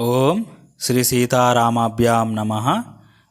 ఓం శ్రీ సీతారామాభ్యాం నమ.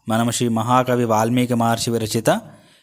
మనం శ్రీ మహాకవి వాల్మీకి మహర్షి విరచిత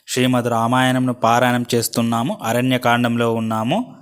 శ్రీమద్ రామాయణంను పారాయణం చేస్తున్నాము అరణ్యకాండంలో ఉన్నాము.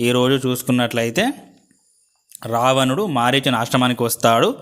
ఈరోజు చూసుకున్నట్లయితే రావణుడు మారీచుని ఆశ్రమానికి వస్తాడు.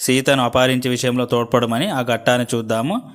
సీతను అపహరించే విషయంలో తోడ్పడమని ఆ ఘట్టాన్ని చూద్దాము.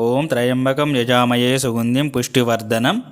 ఓం త్రయంబకం యజామయే సుగంధిం పుష్టివర్ధనం.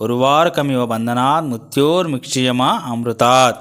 ఉర్వారకమివ బంధనాత్ మృత్యోర్మిక్షయమా అమృతాత్.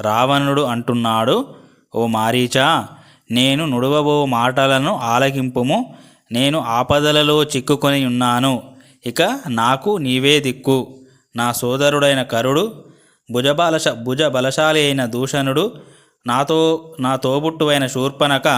రావణుడు అంటున్నాడు ఓ మారీచా నేను నుడవబో మాటలను ఆలకింపుము నేను ఆపదలలో చిక్కుకొని ఉన్నాను. ఇక నాకు నీవే దిక్కు. నా సోదరుడైన కరుడు భుజబలశ భుజ బలశాలి అయిన దూషణుడు నాతో నా తోబుట్టువైన శూర్పణక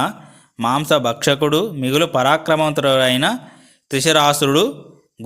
మాంస భక్షకుడు మిగులు పరాక్రమవంతుడైన త్రిశరాసురుడు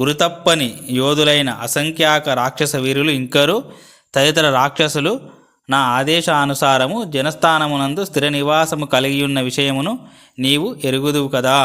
గురుతప్పని యోధులైన అసంఖ్యాక రాక్షస వీరులు ఇంకరు తదితర రాక్షసులు నా ఆదేశానుసారము జనస్థానమునందు స్థిర నివాసము కలిగి ఉన్న విషయమును నీవు ఎరుగుదువు కదా.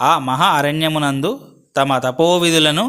ఆ మహా అరణ్యమునందు తమ తపోవిధులను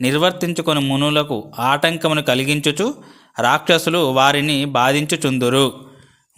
నిర్వర్తించుకొని మునులకు ఆటంకమును కలిగించుచు రాక్షసులు వారిని బాధించుచుందురు.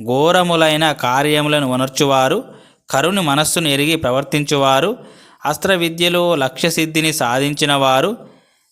ఘోరములైన కార్యములను వనర్చువారు కరుని మనస్సును ఎరిగి ప్రవర్తించువారు అస్త్ర విద్యలో లక్ష్యసిద్ధిని సాధించిన వారు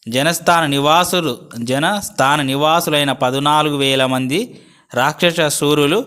జనస్థాన నివాసులు జనస్థాన నివాసులైన పద్నాలుగు వేల మంది రాక్షస సూరులు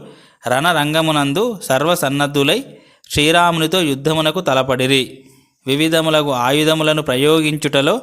రణరంగమునందు సర్వసన్నద్ధులై శ్రీరామునితో యుద్ధమునకు తలపడిరి. వివిధములకు ఆయుధములను ప్రయోగించుటలో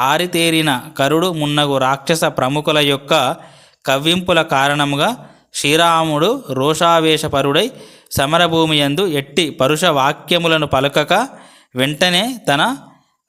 ఆరితేరిన కరుడు మున్నగు రాక్షస ప్రముఖుల యొక్క కవ్వింపుల కారణముగా శ్రీరాముడు రోషావేశపరుడై సమరభూమియందు ఎట్టి పరుష వాక్యములను పలుకక వెంటనే తన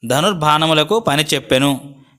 ధనుర్బాణములకు పని చెప్పెను.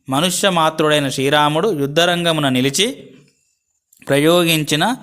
మనుష్య మాతృడైన శ్రీరాముడు యుద్ధరంగమున నిలిచి ప్రయోగించిన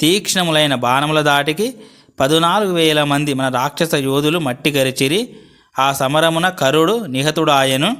తీక్ష్ణములైన బాణముల దాటికి పదునాలుగు వేల మంది మన రాక్షస యోధులు మట్టి గరిచిరి ఆ సమరమున కరుడు నిహతుడాయను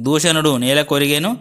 దూషణుడు నేల కొరిగెను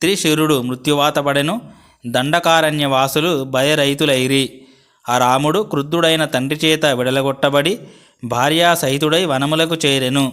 త్రిశిరుడు మృత్యువాతపడెను దండకారణ్యవాసులు భయరహితులైరి. ఆ రాముడు క్రుద్ధుడైన తండ్రి చేత విడలగొట్టబడి భార్యాసహితుడై వనములకు చేరెను.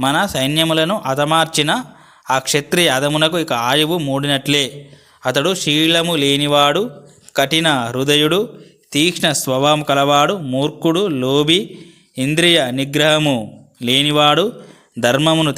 మన సైన్యములను అతమార్చిన ఆ క్షత్రియ అదమునకు ఇక ఆయువు మూడినట్లే. అతడు శీలము లేనివాడు కఠిన హృదయుడు తీక్ష్ణ స్వభావం కలవాడు మూర్ఖుడు లోభి ఇంద్రియ నిగ్రహము లేనివాడు ధర్మమును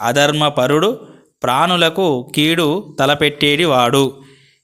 అధర్మపరుడు ప్రాణులకు కీడు తలపెట్టేడివాడు.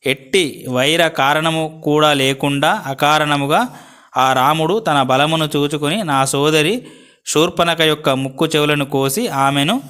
ఎట్టి వైర కారణము కూడా లేకుండా అకారణముగా ఆ రాముడు తన బలమును చూచుకుని నా సోదరి శూర్పణక యొక్క ముక్కు చెవులను కోసి ఆమెను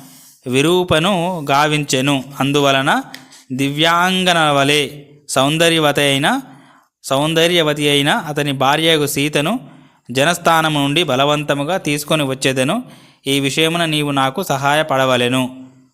విరూపను గావించెను. అందువలన దివ్యాంగన వలె సౌందర్యవతి అయిన సౌందర్యవతి అయిన అతని భార్యకు సీతను జనస్థానము నుండి బలవంతముగా తీసుకొని వచ్చేదను. ఈ విషయమున నీవు నాకు సహాయపడవలెను.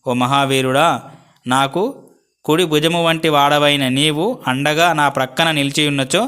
ఓ మహావీరుడా నాకు కుడి భుజము వంటి వాడవైన నీవు అండగా నా ప్రక్కన నిలిచియున్నచో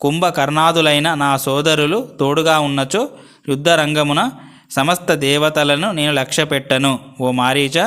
కుంభకర్ణాదులైన నా సోదరులు తోడుగా ఉన్నచో యుద్ధరంగమున సమస్త దేవతలను నేను లక్ష్యపెట్టను. ఓ మారీచ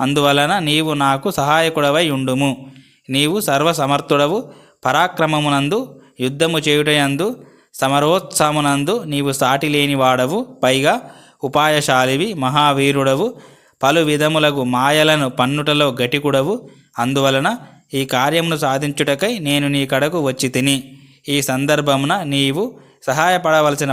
అందువలన నీవు నాకు సహాయకుడవై ఉండుము. నీవు సర్వసమర్థుడవు. పరాక్రమమునందు యుద్ధము చేయుటయందు సమరోత్సవమునందు నీవు సాటి లేనివాడవు పైగా ఉపాయశాలివి మహావీరుడవు. పలు విధములకు మాయలను పన్నుటలో గటికుడవు అందువలన ఈ కార్యమును సాధించుటకై నేను నీ కడకు వచ్చి తిని ఈ సందర్భమున నీవు సహాయపడవలసిన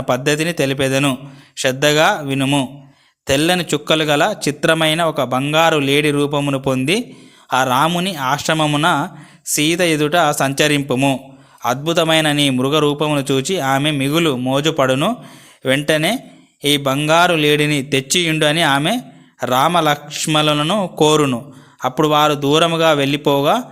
పద్ధతిని తెలిపెదను. శ్రద్ధగా వినుము. తెల్లని చుక్కలు గల చిత్రమైన ఒక బంగారు లేడి రూపమును పొంది ఆ రాముని ఆశ్రమమున సీత ఎదుట సంచరింపుము. అద్భుతమైన నీ మృగ రూపమును చూచి ఆమె మిగులు మోజుపడును. వెంటనే ఈ బంగారు లేడిని తెచ్చియుండు అని ఆమె రామలక్ష్మణులను కోరును. అప్పుడు వారు దూరముగా వెళ్ళిపోగా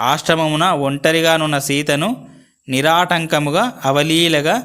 ఆశ్రమమున ఒంటరిగానున్న సీతను నిరాటంకముగా అవలీలగా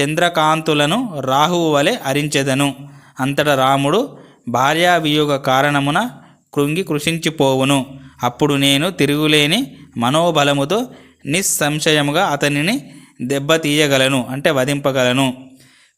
చంద్రకాంతులను రాహువు వలె అరించెదను. అంతట రాముడు భార్యావియోగ కారణమున కృంగి కృషించిపోవును. అప్పుడు నేను తిరుగులేని మనోబలముతో నిస్సంశయముగా అతనిని దెబ్బతీయగలను అంటే వధింపగలను.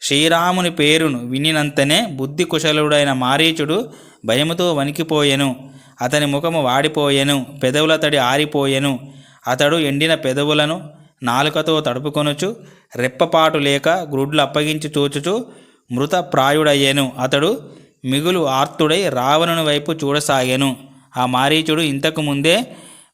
శ్రీరాముని పేరును వినినంతనే బుద్ధి కుశలుడైన మారీచుడు భయముతో వణికిపోయెను. అతని ముఖము వాడిపోయెను పెదవులతడి ఆరిపోయెను. అతడు ఎండిన పెదవులను నాలుకతో తడుపుకొనుచు రెప్పపాటు లేక గ్రుడ్లు అప్పగించి చూచుచు మృతప్రాయుడయ్యాను. అతడు మిగులు ఆర్తుడై రావణుని వైపు చూడసాగాను. ఆ మారీచుడు ఇంతకు ముందే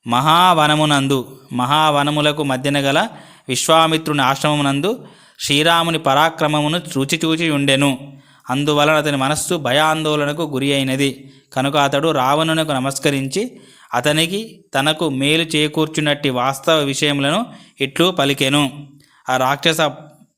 మహావనమునందు మహావనములకు మధ్యన గల విశ్వామిత్రుని ఆశ్రమమునందు శ్రీరాముని పరాక్రమమును రుచి చూచి ఉండెను. అందువలన అతని మనస్సు భయాందోళనకు గురి అయినది. కనుక అతడు రావణునకు నమస్కరించి అతనికి తనకు మేలు చేకూర్చున్నట్టి వాస్తవ విషయములను ఇట్లు పలికెను. ఆ రాక్షస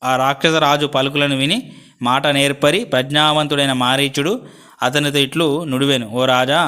ఆ రాక్షసరాజు పలుకులను విని మాట నేర్పరి ప్రజ్ఞావంతుడైన మారీచుడు అతనితో ఇట్లు నుడివెను ఓ రాజా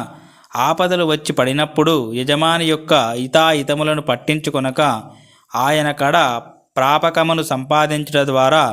ఆపదలు వచ్చి పడినప్పుడు యజమాని యొక్క హితాహితములను పట్టించుకొనక ఆయన కడ ప్రాపకమును సంపాదించుట ద్వారా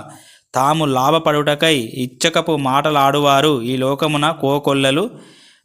తాము లాభపడుటకై ఇచ్చకపు మాటలాడువారు ఈ లోకమున కోకొల్లలు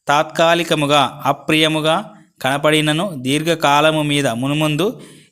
తాత్కాలికముగా అప్రియముగా కనపడినను దీర్ఘకాలము మీద మునుముందు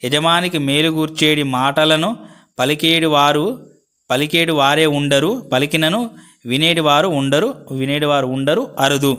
యజమానికి మేలుగూర్చేడి మాటలను పలికేడి వారు పలికేడు వారే ఉండరు పలికినను వినేడి వారు ఉండరు వినేడి వారు ఉండరు అరుదు.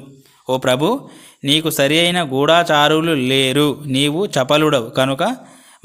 ఓ ప్రభు నీకు సరి అయిన గూఢాచారులు లేరు నీవు చపలుడవు. కనుక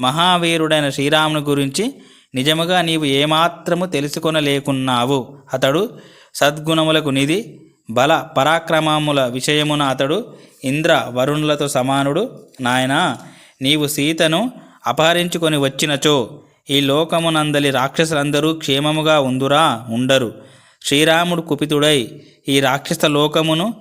మహావీరుడైన శ్రీరాముని గురించి నిజముగా నీవు ఏమాత్రము తెలుసుకొనలేకున్నావు. అతడు సద్గుణములకు నిధి బల పరాక్రమముల విషయమున అతడు ఇంద్ర వరుణులతో సమానుడు. నాయనా నీవు సీతను అపహరించుకొని వచ్చినచో ఈ లోకమునందలి రాక్షసులందరూ క్షేమముగా ఉందురా ఉండరు. శ్రీరాముడు కుపితుడై ఈ రాక్షస లోకమును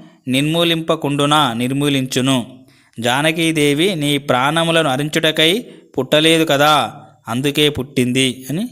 నిర్మూలింపకుండునా నిర్మూలించును. జానకీదేవి నీ ప్రాణములను అరించుటకై పుట్టలేదు కదా అందుకే పుట్టింది అని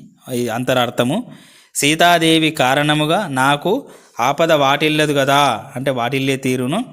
అంతరార్థము. సీతాదేవి కారణముగా నాకు ఆపద వాటిల్లదు కదా అంటే వాటిల్లే తీరును.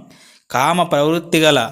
కామ ప్రవృత్తి గల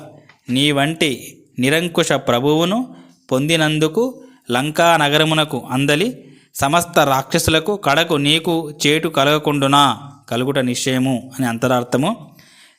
నీ వంటి నిరంకుశ ప్రభువును పొందినందుకు లంకా నగరమునకు అందలి సమస్త రాక్షసులకు కడకు నీకు చేటు కలగకుండునా? కలుగుట నిశ్చయము అని అంతరార్థము.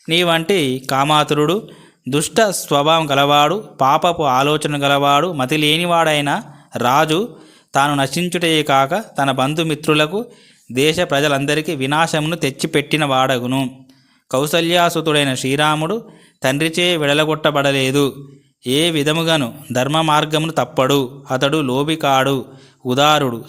నీ వంటి కామాతురుడు దుష్ట స్వభావం గలవాడు పాపపు ఆలోచన గలవాడు మతి లేనివాడైన రాజు తాను నశించుటయే కాక తన బంధుమిత్రులకు దేశ ప్రజలందరికీ వినాశమును తెచ్చిపెట్టిన వాడగును. కౌసల్యాసుతుడైన శ్రీరాముడు తండ్రిచే వెడలగొట్టబడలేదు. ఏ విధముగాను ధర్మ మార్గమును తప్పడు. అతడు లోబికాడు ఉదారుడు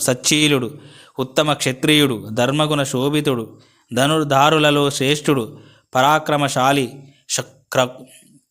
సచ్చీలుడు ఉత్తమ క్షత్రియుడు ధర్మగుణ శోభితుడు ధనుర్ధారులలో శ్రేష్ఠుడు పరాక్రమశాలి క్ర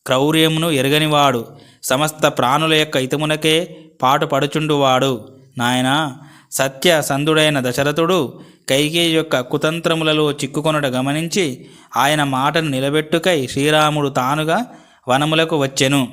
క్రౌర్యమును ఎరగనివాడు సమస్త ప్రాణుల యొక్క ఇతమునకే పాటుపడుచుండువాడు. నాయనా సత్య సంధుడైన దశరథుడు కైకేయి యొక్క కుతంత్రములలో చిక్కుకొనుట గమనించి ఆయన మాటను నిలబెట్టుకై శ్రీరాముడు తానుగా వనములకు వచ్చెను.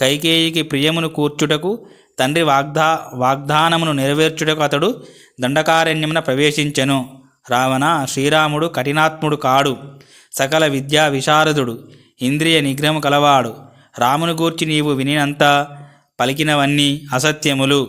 కైకేయికి ప్రియమును కూర్చుటకు తండ్రి వాగ్దా వాగ్దానమును నెరవేర్చుటకు అతడు దండకారణ్యమున ప్రవేశించెను. రావణ శ్రీరాముడు కఠినాత్ముడు కాడు. సకల విద్యా విశారదుడు. ఇంద్రియ నిగ్రహము కలవాడు. రాముని గూర్చి నీవు వినినంత పలికినవన్నీ అసత్యములు.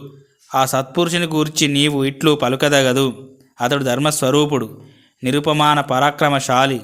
ఆ సత్పురుషుని గూర్చి నీవు ఇట్లు పలుకదగదు. అతడు ధర్మస్వరూపుడు. నిరుపమాన పరాక్రమశాలి.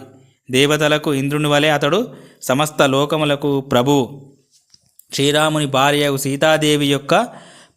దేవతలకు ఇంద్రుని వలె అతడు సమస్త లోకములకు ప్రభువు శ్రీరాముని భార్యకు సీతాదేవి యొక్క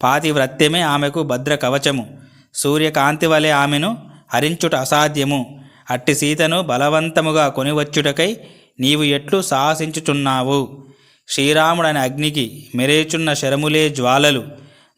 పాతివ్రత్యమే ఆమెకు భద్ర కవచము సూర్యకాంతి వలె ఆమెను హరించుట అసాధ్యము. అట్టి సీతను బలవంతముగా కొనివచ్చుటకై నీవు ఎట్లు సాహసించుచున్నావు? శ్రీరాముడని అగ్నికి మెరేచున్న శరములే జ్వాలలు.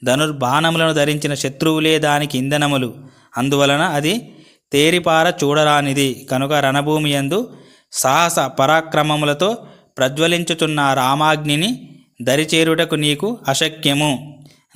ధనుర్బాణములను ధరించిన శత్రువులే దానికి ఇంధనములు. అందువలన అది తేరిపార చూడరానిది. కనుక రణభూమి యందు సాహస పరాక్రమములతో ప్రజ్వలించుచున్న రామాగ్నిని దరిచేరుటకు నీకు అశక్యము.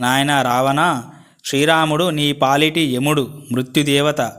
నాయన రావణ శ్రీరాముడు నీ పాలిటి యముడు మృత్యుదేవత.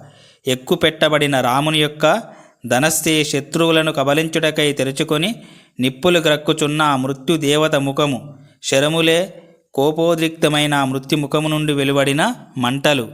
ఎక్కుపెట్టబడిన రాముని యొక్క ధనస్థే శత్రువులను కబలించుటకై తెరుచుకొని నిప్పులు గ్రక్కుచున్న మృత్యుదేవత ముఖము శరములే కోపోద్రిక్తమైన మృత్యుముఖము నుండి వెలువడిన మంటలు.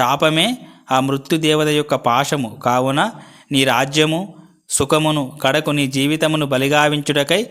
చాపమే ఆ మృత్యుదేవత యొక్క పాశము. కావున నీ రాజ్యము సుఖమును కడకు నీ జీవితమును బలిగావించుటకై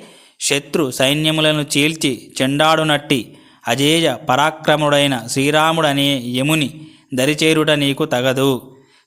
శత్రు సైన్యములను చీల్చి చెండాడునట్టి అజేయ పరాక్రముడైన శ్రీరాముడనే యముని దరిచేరుట నీకు తగదు.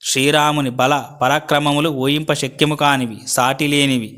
శ్రీరాముని బల పరాక్రమములు ఊహింప శక్యము కానివి సాటిలేనివి.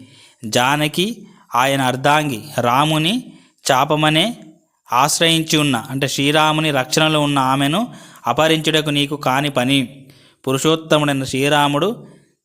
జానకి ఆయన అర్ధాంగి రాముని చాపమనే ఆశ్రయించి ఉన్న అంటే శ్రీరాముని రక్షణలో ఉన్న ఆమెను అపహరించుటకు నీకు కాని పని. పురుషోత్తముడైన శ్రీరాముడు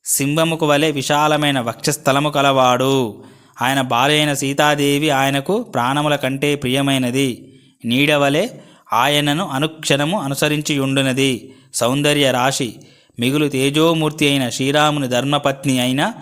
సింహముకు వలె విశాలమైన వక్షస్థలము కలవాడు. ఆయన భార్య సీతాదేవి ఆయనకు ప్రాణముల కంటే ప్రియమైనది. నీడవలే ఆయనను అనుక్షణము అనుసరించి ఉండునది సౌందర్య రాశి. మిగులు తేజోమూర్తి అయిన శ్రీరాముని ధర్మపత్ని అయిన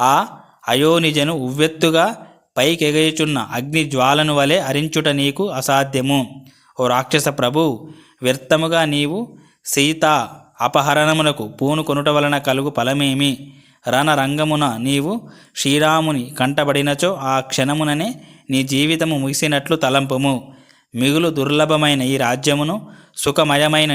ఆ అయోనిజను ఉవ్వెత్తుగా పైకెగయుచున్న అగ్ని జ్వాలను వలె అరించుట నీకు అసాధ్యము. ఓ రాక్షస ప్రభు వ్యర్థముగా నీవు సీత అపహరణమునకు పూనుకొనుట వలన కలుగు ఫలమేమి? రణరంగమున నీవు శ్రీరాముని కంటబడినచో ఆ క్షణముననే నీ జీవితము ముగిసినట్లు తలంపుము. మిగులు దుర్లభమైన ఈ రాజ్యమును సుఖమయమైన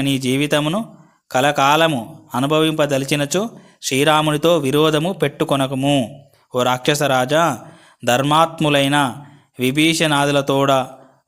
నీ జీవితమును కలకాలము అనుభవింపదలిచినచో శ్రీరామునితో విరోధము పెట్టుకొనకము. ఓ రాక్షసరాజా ధర్మాత్ములైన విభీషణాదులతోడ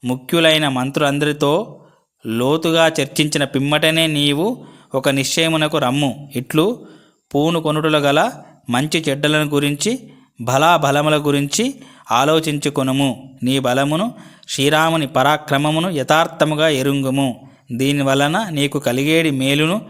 ముఖ్యులైన మంత్రులందరితో లోతుగా చర్చించిన పిమ్మటనే నీవు ఒక నిశ్చయమునకు రమ్ము. ఇట్లు పూను కొనుటలు గల మంచి చెడ్డలను గురించి బలాబలముల గురించి ఆలోచించుకొనుము. నీ బలమును శ్రీరాముని పరాక్రమమును యథార్థముగా ఎరుంగుము. దీనివలన నీకు కలిగేడి మేలును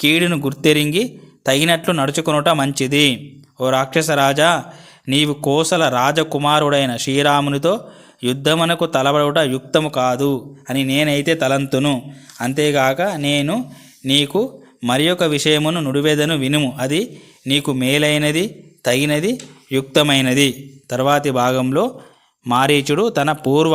కీడును గుర్తెరింగి తగినట్లు నడుచుకొనుట మంచిది. ఓ రాక్షసరాజా నీవు కోసల రాజకుమారుడైన శ్రీరామునితో యుద్ధమునకు తలబడుట యుక్తము కాదు అని నేనైతే తలంతును. అంతేగాక నేను నీకు మరి ఒక విషయమును నుడివేదను వినుము. అది నీకు మేలైనది తగినది యుక్తమైనది. తర్వాతి భాగంలో మారీచుడు తన పూర్వ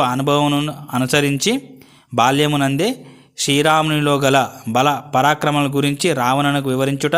అనుభవమును అనుసరించి బాల్యమునందే శ్రీరామునిలో గల బల పరాక్రమల గురించి రావణునకు వివరించుట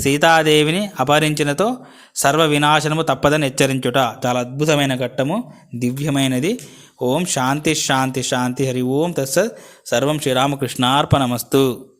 సీతాదేవిని అపహరించినతో సర్వ వినాశనము తప్పదని హెచ్చరించుట. చాలా అద్భుతమైన ఘట్టము దివ్యమైనది. ఓం శాంతి శాంతి శాంతి. హరి ఓం తత్సత్. సర్వం శ్రీరామకృష్ణార్పణమస్తు.